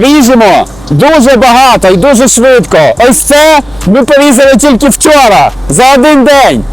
Ріжемо дуже багато і дуже швидко. Ось це ми порізали тільки вчора, за один день.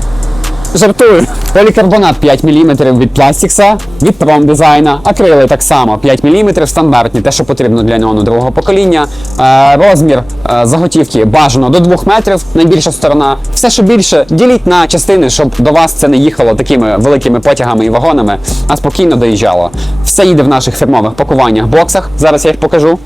Жартую. Полікарбонат 5 мм від Пластікса, від промдизайна, акрили так само 5 мм стандартні, те, що потрібно для неону другого покоління. Е, розмір е, заготівки бажано до 2 метрів, найбільша сторона. Все, що більше, діліть на частини, щоб до вас це не їхало такими великими потягами і вагонами, а спокійно доїжджало. Все їде в наших фірмових пакуваннях, боксах. Зараз я їх покажу.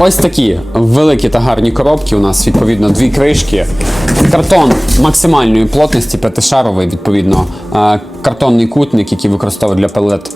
Ось такі великі та гарні коробки. У нас відповідно дві кришки. Картон максимальної плотності, п'ятишаровий, відповідно, е, картонний кутник, який використовують для пелет.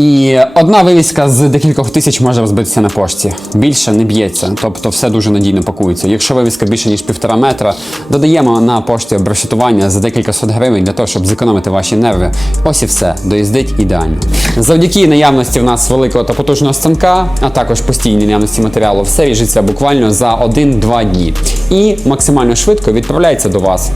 І одна вивіска з декількох тисяч може розбитися на пошті. Більше не б'ється, тобто все дуже надійно пакується. Якщо вивіска більше ніж півтора метра, додаємо на пошті обрешетування за декілька сот гривень для того, щоб зекономити ваші нерви. Ось і все, доїздить ідеально. Завдяки наявності в нас великого та потужного станка, а також постійній наявності матеріалу, все ріжеться буквально за 1-2 дні. І максимально швидко відправляється до вас,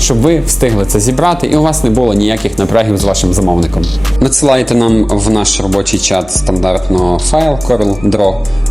щоб ви встигли це зібрати і у вас не було ніяких напрягів з вашим замовником. Надсилайте нам в наш робочий чат стандартно файл Corel.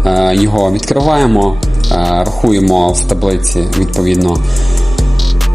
Е, Його відкриваємо, е, рахуємо в таблиці відповідно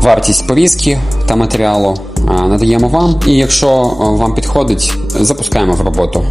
вартість порізки та матеріалу, е, надаємо вам. І якщо вам підходить, запускаємо в роботу.